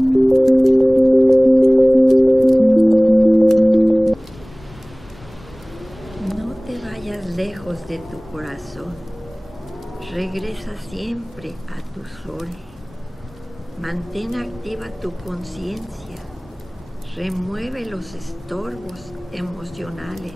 No te vayas lejos de tu corazón. Regresa siempre a tu sol. Mantén activa tu conciencia. Remueve los estorbos emocionales.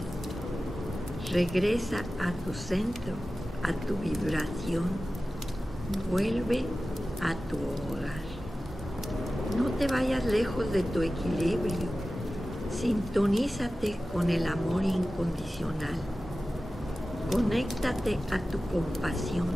Regresa a tu centro, a tu vibración. Vuelve a tu hogar. Te vayas lejos de tu equilibrio. Sintonízate con el amor incondicional. Conéctate a tu compasión.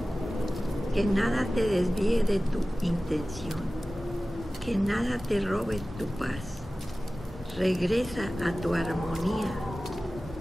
Que nada te desvíe de tu intención. Que nada te robe tu paz. Regresa a tu armonía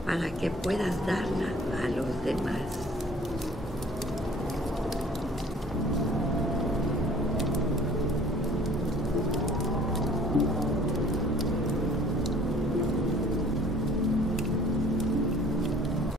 para que puedas darla a los demás.